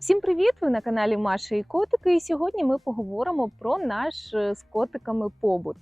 Всім привіт! Ви на каналі Маша і Котики. І сьогодні ми поговоримо про наш е, з котиками побут.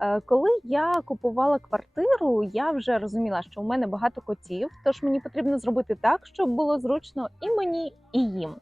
Е, Коли я купувала квартиру, я вже розуміла, що у мене багато котів, тож мені потрібно зробити так, щоб було зручно і мені, і їм.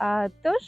Е, Тож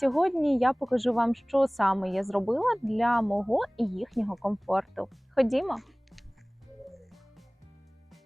сьогодні я покажу вам, що саме я зробила для мого і їхнього комфорту. Ходімо.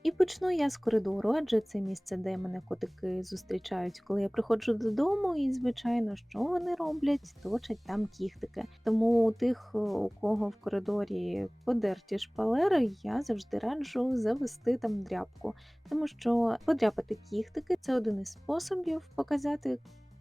І почну я з коридору, адже це місце, де мене котики зустрічають, коли я приходжу додому, і звичайно, що вони роблять, точать там кіхтики. Тому у тих, у кого в коридорі подерті шпалери, я завжди раджу завести там дряпку, тому що подряпати кіхтики це один із способів показати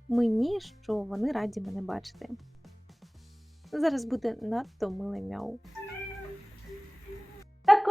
мені, що вони раді мене бачити. Зараз буде надто миле мяу.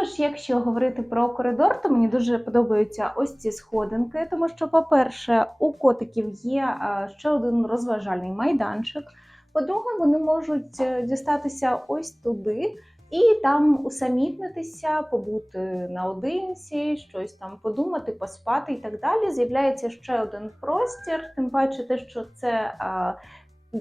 Також, якщо говорити про коридор, то мені дуже подобаються ось ці сходинки, тому що, по-перше, у котиків є е, ще один розважальний майданчик. По-друге, вони можуть е, дістатися ось туди і там усамітнитися, побути наодинці, щось там подумати, поспати і так далі. З'являється ще один простір, тим паче те, що це е,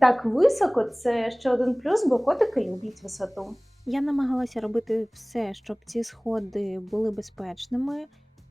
так високо, це ще один плюс, бо котики люблять висоту. Я намагалася робити все, щоб ці сходи були безпечними.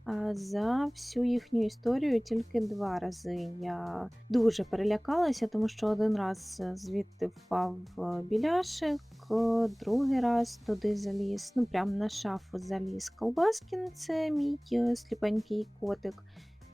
А За всю їхню історію тільки два рази я дуже перелякалася, тому що один раз звідти впав е, біляшик, е, другий раз туди заліз, ну прям на шафу заліз Колбаскін, це мій е, сліпенький котик,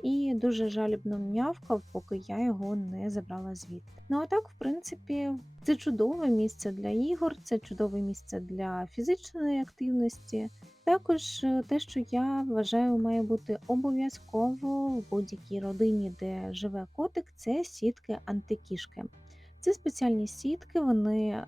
і дуже жалібно м'явкав, поки я його не забрала звідти. Ну а так, в принципі, це чудове місце для ігор, це чудове місце для фізичної активності. Також е, те, що я вважаю, має бути обов'язково в будь-якій родині, де живе котик, це сітки антикішки. Це спеціальні сітки, вони е,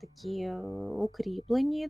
такі е, укріплені,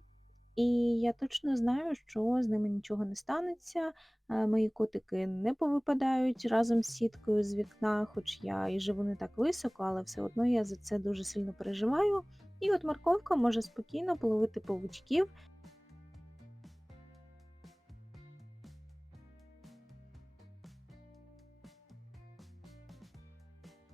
і я точно знаю, що з ними нічого не станеться. Е, Мої котики не повипадають разом з сіткою з вікна, хоч я і живу не так високо, але все одно я за це дуже сильно переживаю. І от морковка може спокійно половити павучків.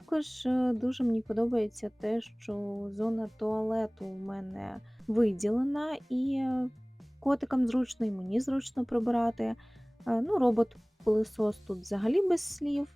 Також е, дуже мені подобається те, що зона туалету у мене виділена, і е, котикам зручно, і мені зручно прибирати. Е, Ну, робот-пилисос тут взагалі без слів.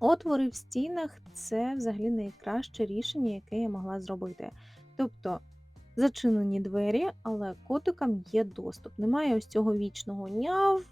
Отвори в стінах це взагалі найкраще рішення, яке я могла зробити. Тобто зачинені двері, але котикам є доступ. Немає ось цього вічного няв,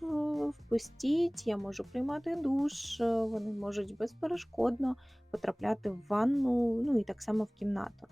впустіть, я можу приймати душ, е, вони можуть безперешкодно потрапляти в ванну, ну і так само в кімнату.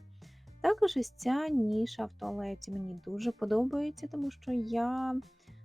Також ось ця ніша в туалеті мені дуже подобається, тому що я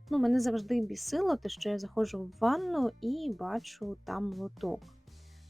ну, мене завжди бісило, те, що я заходжу в ванну і бачу там лоток.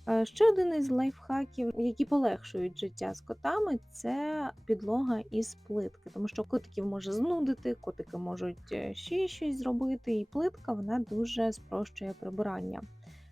Е, Ще один із лайфхаків, які полегшують життя з котами, це підлога із плитки, тому що котиків може знудити, котики можуть е, ще щось зробити, і плитка вона дуже спрощує прибирання.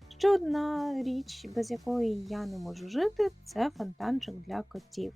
Ще одна річ, без якої я не можу жити, це фонтанчик для котів.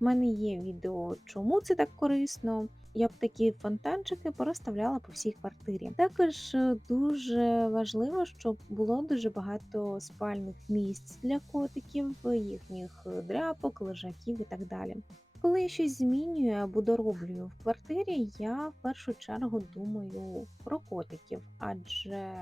У мене є відео, чому це так корисно. Я б такі фонтанчики порозставляла по всій квартирі. Також е, дуже важливо, щоб було дуже багато спальних місць для котиків, їхніх е, дряпок, лежаків і так далі. Коли я щось змінюю або дороблюю в квартирі, я в першу чергу думаю про котиків, адже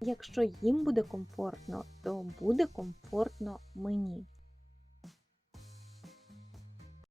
якщо їм буде комфортно, то буде комфортно мені.